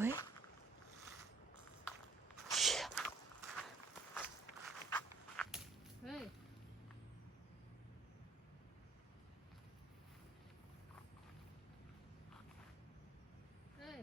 ฮ้ยเชี่ยเฮ้ยเฮ้ย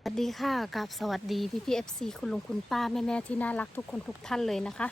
สวัสดีค่ะกับสวัสดีพี่พี่เอฟซีคุณลุงคุณป้าแม่แม่ๆที่น่ารักทุกคนทุกท่านเลยนะคะ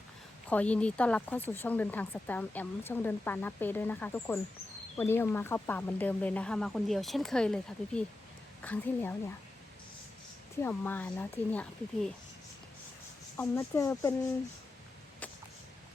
ขอยินดีต้อนรับเข้าสู่ช่องเดินทางสแตมแอมช่องเดินป่านาเปด้วยนะคะ ทุกคน วันนี้เรามาเข้าป่าเหมือนเดิมเลยนะคะ มาคนเดียวเช่นเคยเลยค่ะพี่พี่ๆครั้งที่แล้วเนี่ย ที่ออกมาแล้วที่เนี่ยพี่พี่ๆออกมาเจอเป็น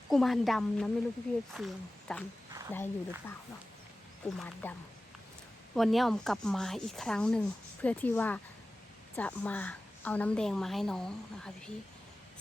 กุมารดำนะไม่รู้พี่พี่เอฟซีจำได้อยู่หรือเปล่าเนาะกุมารดำวันนี้ออมกลับมาอีกครั้งหนึ่งเพื่อที่ว่าจะมาเอาน้ำแดงมาให้น้องนะคะ พี่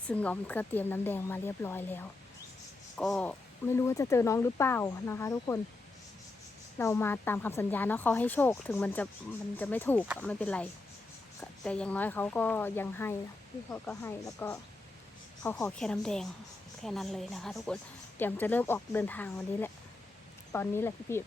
ซึ่งออมก็เตรียมน้ำแดงมาเรียบร้อยแล้ว ก็ไม่รู้ว่าจะเจอน้องหรือเปล่านะคะ ทุกคน เรามาตามคำสัญญาเนาะเขาให้โชคถึงมันจะมันจะไม่ถูกไม่เป็นไร แต่อย่างน้อยเขาก็ยังให้พี่เขาก็ให้แล้วก็เขาขอแค่น้ำแดงแค่นั้นเลยนะคะ ทุกคนเดี๋ยวจะเริ่มออกเดินทางวันนี้แหละ ตอนนี้แหละพี่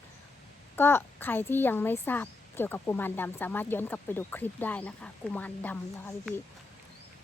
ๆก็ใครที่ยังไม่ทราบเกี่ยวกับกุมารดำสามารถย้อนกลับไปดูคลิปได้นะคะ กุมารดำนะคะพี่พี่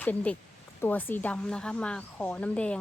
เป็นเด็กตัวสีดำนะคะ มาขอน้ำแดง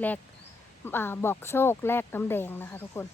แลกบอกโชคแลกน้ำแดงนะคะ ทุกคน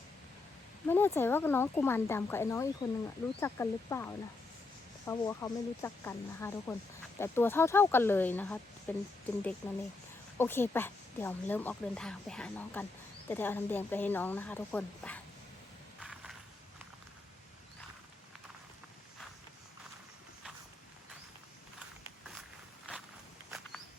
ไม่แน่ใจว่าน้องกุมารดำกับไอ้น้องอีกคนนึงอะรู้จักกันหรือเปล่านะเขาบอกว่าเขาไม่รู้จักกันนะคะ ทุกคน แต่ตัวเท่าๆกันเลยนะคะ เป็นเป็นเด็กนั่นเอง โอเคไป เดี๋ยวเริ่มออกเดินทางไปหาน้องกัน จะได้เอาน้ำแดงไปให้น้องนะคะ ทุกคนไป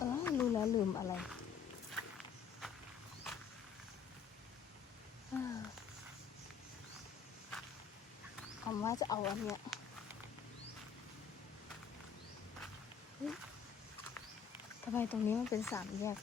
เออรู้แล้วลืมอะไรเออาจะเอาอันเนี้ยทำไมตรงนี้มันเป็นสามแยก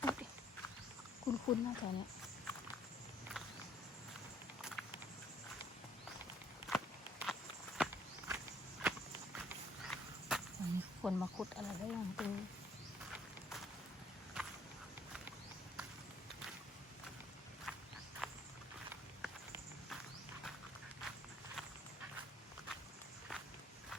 เอ้ยคุ้นๆนะแถวเนี้ยมันมีคนมาขุดอะไรได้ยังตรง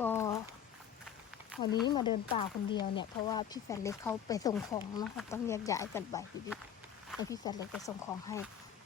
ก็วันนี้มาเดินป่าคนเดียวเนี่ยเพราะว่าพี่แฟนเล็กเขาไปส่งของนะคะต้องแยกย้ายกันไปพี่ดิให้พี่แฟนเล็กไปส่งของให้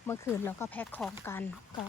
เมื่อคืนเราก็แพ็คของกันก็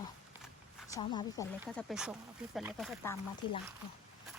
เช้ามาพี่แฟนเล็กก็จะไปส่งพี่แฟนเล็กก็จะตามมาทีหลัง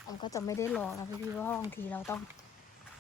เนก็จะไม่ได้รอนะพี่พี่เพราะว่าบางทีเราต้อง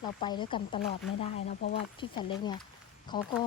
เราไปด้วยกันตลอดไม่ได้นะเพราะว่าพี่แฟนเล็กเนี่ยเขาก็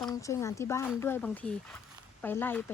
ต้องช่วยงานที่บ้านด้วยบางที ไปไล่ไป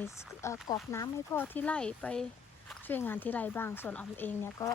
กรอกน้ำให้พ่อที่ไร่ไป ช่วยงานที่ไรบ้าง ส่วนออมเองเนี่ยก็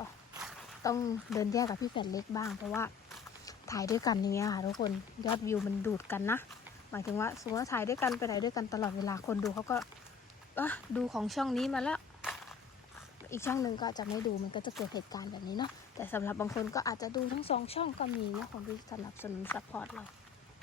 ต้องเดินแยกกับพี่แฟนเล็กบ้าง เพราะว่าถ่ายด้วยกันอย่างเงี้ยค่ะทุกคนยอดวิวมันดูดกันนะ หมายถึงว่าสมมติว่าถ่ายด้วยกันไปไหนด้วยกันตลอดเวลาคนดูเขาก็เอะดูของช่องนี้มาแล้ว อีกช่องหนึ่งก็จะไม่ดูมันก็จะเกิดเหตุการณ์แบบนี้เนาะแต่สำหรับบางคนก็อาจจะดูทั้งสองช่องก็มีนะคนที่สนับสนุนซัพพอร์ตเรา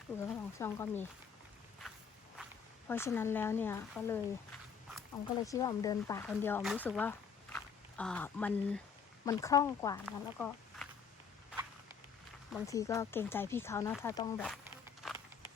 ดูทั้งสองช่องก็มี เพราะฉะนั้นแล้วเนี่ยก็เลยอมก็เลยคิดว่าอมเดินป่าคนเดียวอมรู้สึกว่า อ่ามันมันคล่องกว่านะแล้วก็ บางทีก็เกรงใจพี่เขาเนาะถ้าต้องแบบ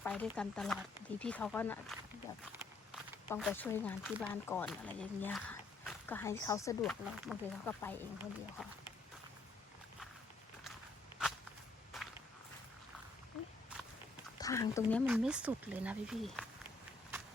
ไปด้วยกันตลอดบางทีพี่เขาก็นะแบบต้องไปช่วยงานที่บ้านก่อนอะไรอย่างเงี้ยค่ะ ก็ให้เขาสะดวกแล้วบางทีเขาก็ไปเองคนเดียวค่ะทางตรงนี้มันไม่สุดเลยนะพี่พี่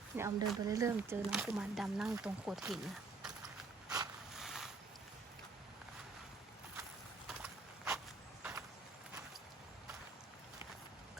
ๆเนี่ยอมเดินไปเรื่อยๆเจอน้องกุมารดำนั่งตรงโขดหินนะ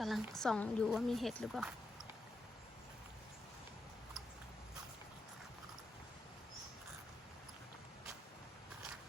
ำลังส่องอยู่ว่ามีเห็ดหรือเปล่า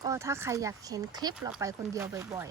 ก็ถ้าใครอยากเห็นคลิปเราไปคนเดียวบ่อย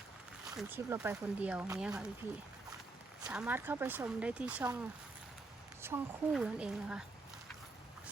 ๆหรือคลิปเราไปคนเดียวอย่างเงี้ยค่ะพี่ๆสามารถเข้าไปชมได้ที่ช่องช่องคู่นั่นเองนะคะ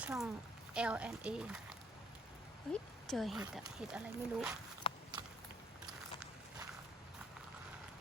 ช่อง L N A เฮ้ย เจอเห็ดอะเห็ดอะไรไม่รู้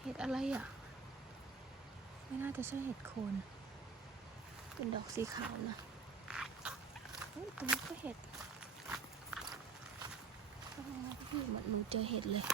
เห็ดอะไรอะ ไม่น่าจะใช่เห็ดโคน เป็นดอกสีขาวนะเฮ้ยตรงนี้ก็เห็ดพี่เหมือนหนูเจอเห็ดเลย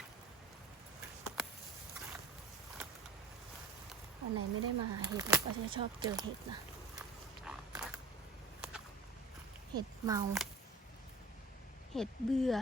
วันไหนไม่ได้มาหาเห็ดก็จะชอบเจอเห็ดนะ เห็ดเมา เห็ดเบื่อ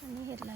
อันนี้เห็ดอะไร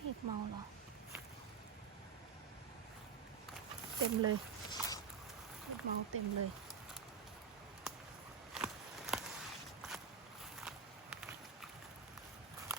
เห็ดเมาเหรอ เต็มเลยลูกเมาเต็มเลย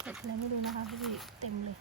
เห็ดอะไรไม่รู้นะคะพี่เต็มเลย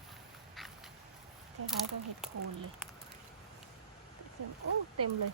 คล้ายๆกับเห็ดโคนเลยเต็มโอ้ เต็มเลย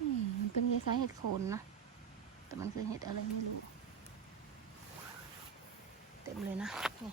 อืมมันเป็นคล้ายๆเห็ดโค นนะ แต่มันคือเห็ดอะไรไม่รู้ เต็มเลยนะนี่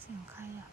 เสียงใครอะ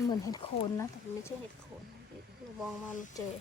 มันเหมือนเห็ดโคนนะแต่มันไม่ใช่เห็ดโคนหนูมองมาหนูเจอ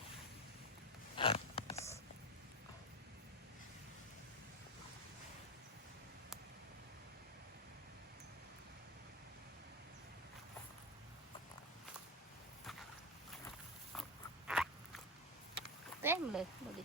เต็มเลยดูดิ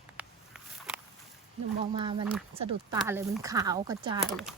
หนูมองมามันสะดุดตาเลยมันขาวกระจายเลย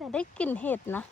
แต่ได้กลิ่นเห็ดนะ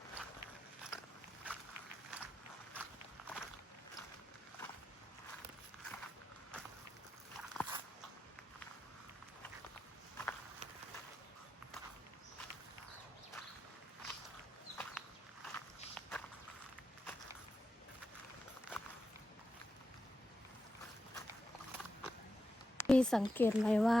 สังเกตไหมว่า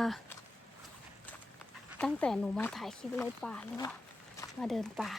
ตั้งแต่หนูมาถ่ายคลิปเลยป่าหรือว่ามาเดินป่า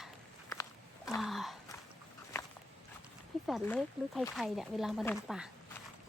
พี่แฝดเล็กหรือใครๆเนี่ยเวลามาเดินป่า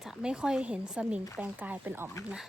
จะไม่ค่อยเห็นสมิงแปลงกายเป็นอ๋อมนะ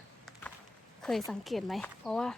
เคยสังเกตไหม เพราะว่า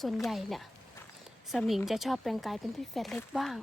ส่วนใหญ่เนี่ย สมิงจะชอบแปลงกายเป็นพี่แฝดเล็กบ้าง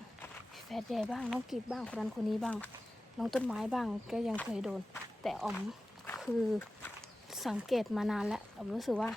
พี่แฝดใหญ่บ้างน้องกีบบ้างคนนั้นคนนี้บ้าง น้องต้นไม้บ้างก็ยังเคยโดน แต่อ๋อมคือ สังเกตมานานแล้วอ๋อมรู้สึกว่า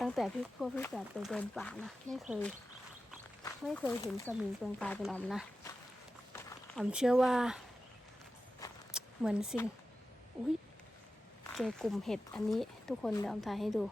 ตั้งแต่พี่พวกพี่แฝดไปเดินป่านะไม่เคย ไม่เคยเห็นสมิงแปลงกายเป็นอมนะอ๋อมเชื่อว่า เหมือนสิ่งอุ้ยเจอกลุ่มเห็ดอันนี้ ทุกคนเดี๋ยวอมถ่ายให้ดู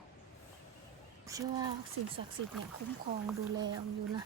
เชื่อว่าสิ่งศักดิ์สิทธิ์เนี่ยคุ้มครองดูแลอมอยู่นะ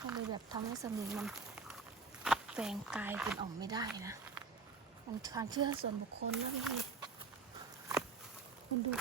ก็เลยแบบทำให้สมิงมันแปลงกายเป็นออมไม่ได้นะมันความเชื่อส่วนบุคคลนะพี่ คุณดู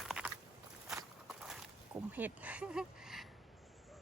กลุ่มเห็ด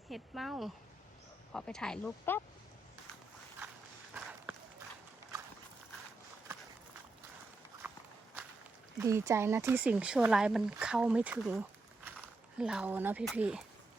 เห็ดเมา ขอไปถ่ายรูปป๊บดีใจนะที่สิ่งชั่วร้ายมันเข้าไม่ถึงเรานะพี่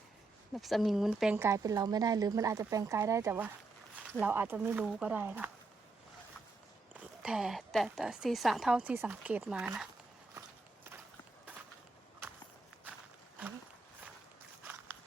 ๆแบบสมิงมันแปลงกายเป็นเราไม่ได้หรือมันอาจจะแปลงกายได้แต่ว่า เราอาจจะไม่รู้ก็ได้นะแต่แต่แต่ศีรษะเท่าที่สังเกตมานะ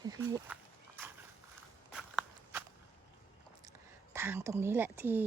ทางตรงนี้แหละที่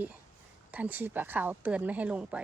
ท่านชีปะขาวเตือนไม่ให้ลงไป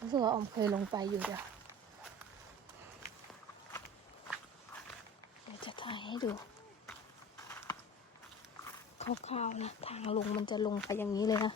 รู้สึกว่าอมเคยลงไปอยู่เดียวเดี๋ยวจะถ่ายให้ดูคร่าวๆนะ ทางลงมันจะลงไปอย่างนี้เลยนะ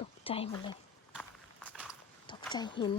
ตก ใจหมดเลย ตกใจหิน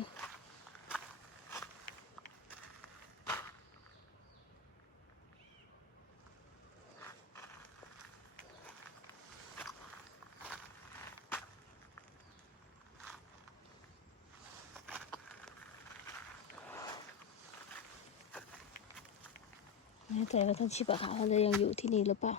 แน่ใจว่าท่านชิบะขาเขาจะยังอยู่ที่นี่หรือเปล่า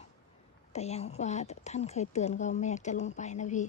แต่ยังว่าท่านเคยเตือนก็ไม่อยากจะลงไปนะพี่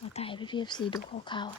มาถ่ายพี่พีเอฟซีดูคร่าวๆ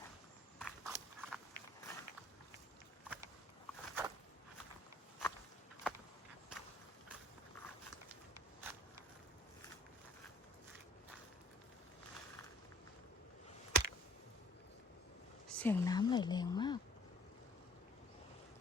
เสียงน้ำไหลแรงมาก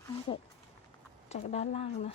น่าจะจากด้านล่างนะ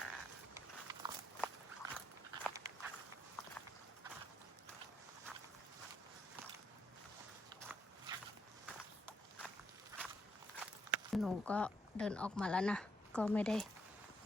หนูก็เดินออกมาแล้วนะ ก็ไม่ได้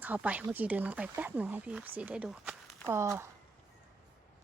เข้าไปเมื่อกี้เดินลงไปแป๊บหนึ่งให้พี่ซีได้ดู ก็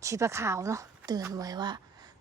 ชีปะขาวเนาะเตือนไว้ว่า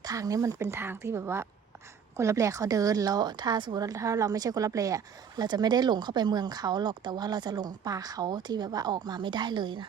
ทางนี้มันเป็นทางที่แบบว่า คนรับแลเขาเดินแล้วถ้าสมมติถ้าเราไม่ใช่คนรับแลอะเราจะไม่ได้หลงเข้าไปเมืองเขาหรอกแต่ว่าเราจะหลงป่าเขาที่แบบว่าออกมาไม่ได้เลยนะ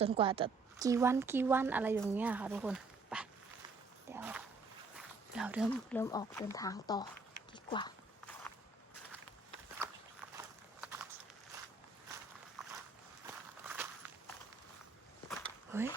จนกว่าจะกี่วันกี่วันอะไรอย่างเงี้ยค่ะทุกคนไปเดี๋ยวเราเริ่มเริ่มออกเดินทางต่อดีกว่า เฮ้ย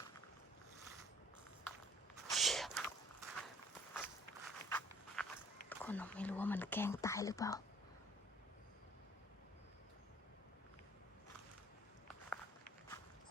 คนเราไม่รู้ว่ามันแกล้งตายหรือเปล่า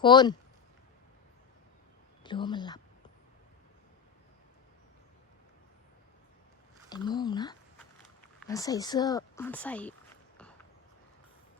คนหรือว่ามันหลับ ไอ้โม่งนะ มันใส่เสื้อ มันใส่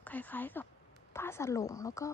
คล้ายๆกับผ้าสลงแล้วก็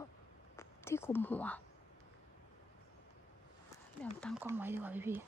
ที่คลุมหัว เดี๋ยวตั้งกล้องไว้ดีกว่าพี่พี่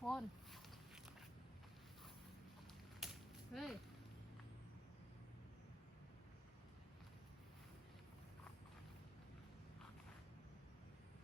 คน เฮ้ย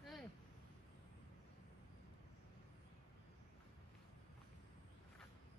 เฮ้ย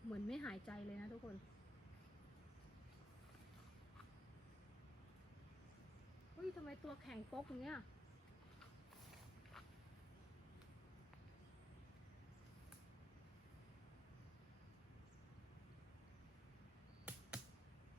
เหมือนไม่หายใจเลยนะทุกคนเฮ้ยทำไมตัวแข็งป๊กอย่างเงี้ย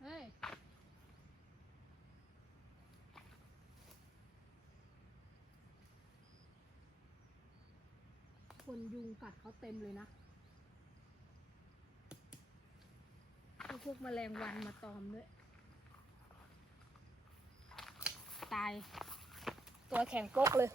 เฮ้ยคนยุงกัดเขาเต็มเลยนะ วกแมลงวันมาตอมด้วย ตาย ตัวแข็งกกเลย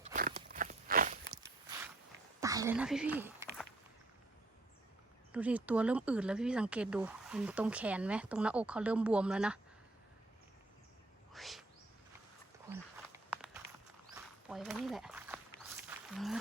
ตายเลยนะพี่พี่ดูดิตัวเริ่มอืดแล้วพี่พี่สังเกตดู เห็นตรงแขนไหมตรงหน้าอกเขาเริ่มบวมแล้วนะทุกคนปล่อยไว้นี่แหละ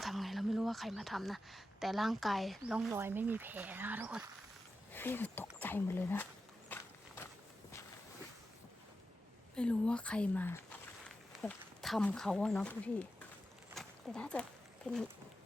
ทำไงเราไม่รู้ว่าใครมาทำนะ แต่ร่างกายร่องรอยไม่มีแผลนะทุกคน พี่ตกใจหมดเลยนะ ไม่รู้ว่าใครมาแบบทำเขาอะเนาะพี่พี่แต่น่าจะเป็น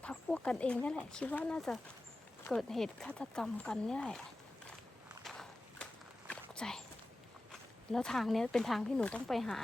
พักพวกกันเองนี่แหละ คิดว่าน่าจะเกิดเหตุฆาตกรรมกันนี่แหละตกใจ แล้วทางเนี้ยเป็นทางที่หนูต้องไปหา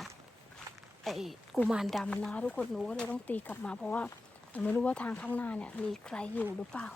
ไอ้กุมารดำนะทุกคนหนูก็เลยต้องตีกลับมา เพราะว่าหนูไม่รู้ว่าทางข้างหน้าเนี่ย มีใครอยู่หรือเปล่า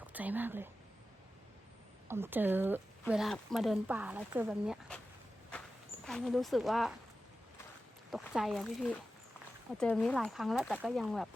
ตกใจมากเลย มเจอเวลามาเดินป่าแล้วเจอแบบเนี้ยำให้รู้สึกว่าตกใจอะพี่พี่ๆเราเจอนี้หลายครั้งแล้วแต่ก็ยังแบบ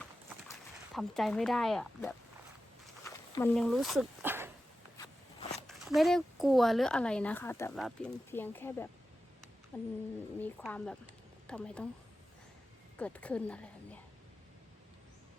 ทำใจไม่ได้อะแบบ มันยังรู้สึก ไม่ได้กลัวหรืออะไรนะคะ แต่ว่าเพียงเพียงแค่แบบ มันมีความแบบทำไมต้องเกิดขึ้นอะไรแบบเนี้ย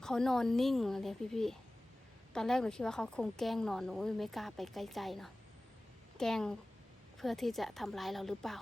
เขานอนนิ่งเลยพี่พี่ ตอนแรกหนูคิดว่าเขาคงแกล้งนอนหนูไม่กล้าไปใกล้ๆเนาะแกล้งเพื่อที่จะทำร้ายเราหรือเปล่า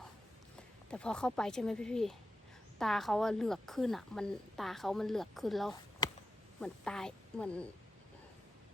แต่พอเข้าไปใช่ไหมพี่พี่ๆตาเขาอะเหลือกขึ้นอะมันตาเขามันเหลือกขึ้นแล้วเหมือนตายเหมือน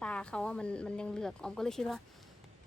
ตาเขาอะมันมันยังเหลือกออมก็เลยคิดว่า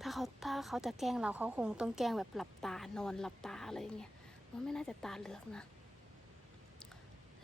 ถ้าเขาถ้าเขาจะแกล้งเราเขาคงต้องแกล้งแบบหลับตานอนหลับตาอะไรอย่างเงี้ยมันไม่น่าจะตาเหลือกนะ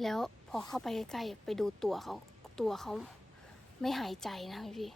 แล้วพอเข้าไปใกล้ๆไปดูตัวเขาตัวเขา ไม่หายใจนะพี่พี่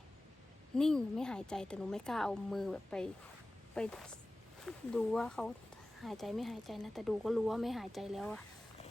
นิ่งไม่หายใจแต่หนูไม่กล้าเอามือแบบไป ไปดูว่าเขาหายใจไม่หายใจนะ แต่ดูก็รู้ว่าไม่หายใจแล้วอะ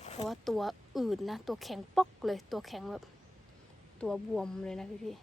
เพราะว่าตัวอืดนะตัวแข็งปอกเลย ตัวแข็งแบบ ตัวบวมเลยนะพี่พี่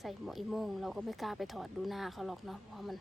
ใส่หมวกอีโมง เราก็ไม่กล้าไปถอดดูหน้าเขาหรอกเนาะเพราะว่ามัน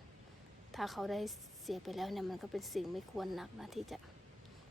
ถ้าเขาได้เสียไปแล้วเนี่ยมันก็เป็นสิ่งไม่ควรหนักนะที่จะ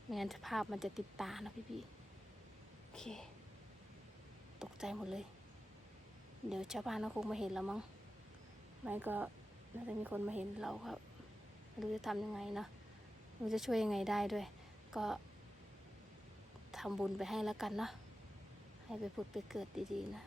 ไม่งั้นภาพมันจะติดตานะพี่พี่โอเค ตกใจหมดเลย เดี๋ยวชาวบ้านก็คงมาเห็นแล้วมั้งไม่ก็น่าจะมีคนมาเห็นเราครับไม่รู้จะทำยังไงนะไม่รู้จะช่วยยังไงได้ด้วย ก็ทำบุญไปให้แล้วกันเนาะให้ไปผุดไปเกิดดีๆนะ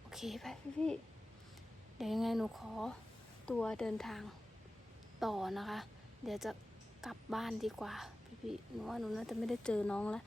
โอเคไปพี่ๆเดี๋ยวยังไงหนูขอตัวเดินทางต่อนะคะ เดี๋ยวจะกลับบ้านดีกว่า พี่หนูว่าหนูน่าจะไม่ได้เจอน้องแล้ว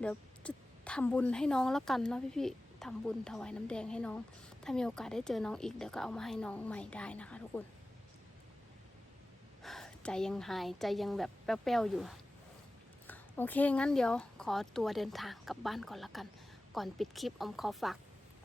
เดี๋ยวจะทำบุญให้น้องแล้วกันนะพี่ๆทำบุญถวายน้ำแดงให้น้อง ถ้ามีโอกาสได้เจอน้องอีกเดี๋ยวก็เอามาให้น้องใหม่ได้นะคะ ทุกคน ใจยังหายใจยังแบบแป้วๆอยู่ โอเคงั้นเดี๋ยวขอตัวเดินทางกลับบ้านก่อนละกัน ก่อนปิดคลิปออมขอฝาก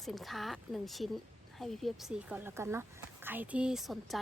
สินค้าหนึ่งชิ้นให้พี่พีเอฟซีก่อนละกันเนาะใครที่สนใจ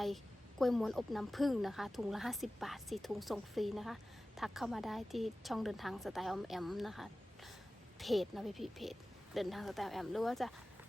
กล้วยม้วนอบน้ำผึ้งนะคะ ถุงละ 50 บาทสี่ถุงส่งฟรีนะคะ ทักเข้ามาได้ที่ช่องเดินทางสไตล์อมแอมนะคะ เพจนะพี่พี่เพจเดินทางสไตล์อมแอมหรือว่าจะ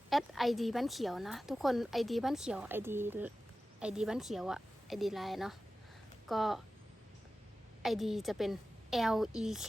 แอดไอดีบ้านเขียวนะ ทุกคนไอดีบ้านเขียวไอดีไอดีบ้านเขียวอะไอดีไลน์เนาะก็ ID จะเป็น L E K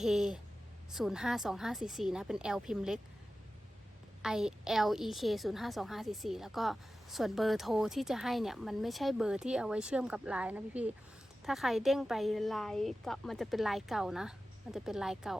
0 5 2 5 4 4นะ เป็น L พิมพ์เล็ก I L E K 0 5 2 5 4 4 แล้วก็ส่วนเบอร์โทรที่จะให้เนี่ย มันไม่ใช่เบอร์ที่เอาไว้เชื่อมกับไลน์นะพี่พี่ ถ้าใครเด้งไปไลน์ก็มันจะเป็นไลน์เก่านะ มันจะเป็นไลน์เก่า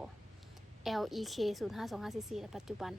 L E K 0 5 2 5 4 4ในปัจจุบัน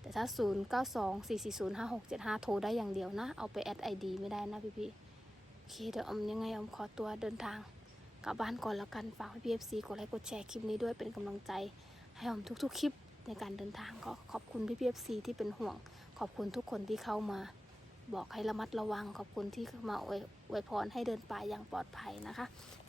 แต่ถ้า 0 9 2 4 4 0 5 6 7 5 โทรได้อย่างเดียวนะ เอาไปแอด ID ไม่ได้นะพี่พี่ๆโอเค เดี๋ยวอมยังไงอมขอตัวเดินทางกลับบ้านก่อนแล้วกัน ฝากให้พีเอฟซีกดไลค์กดแชร์คลิปนี้ด้วยเป็นกำลังใจ ให้ผมทุกๆคลิปในการเดินทางก็ขอบคุณพี่พีเอฟซีที่เป็นห่วง ขอบคุณทุกคนที่เข้ามา บอกให้ระมัดระวังขอบคุณที่มาอวยอวยพรให้เดินป่าอย่างปลอดภัยนะคะ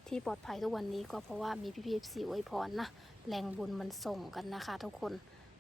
ที่ปลอดภัยทุกวันนี้ก็เพราะว่ามีพี่พีเอฟซีอวยพรนะแรงบุญมันส่งกันนะคะ ทุกคน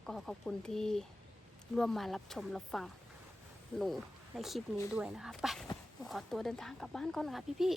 ก็ขอบคุณที่ร่วมมารับชมรับฟังหนูในคลิปนี้ด้วยนะคะ ไปขอตัวเดินทางกลับบ้านก่อนค่ะพี่พี่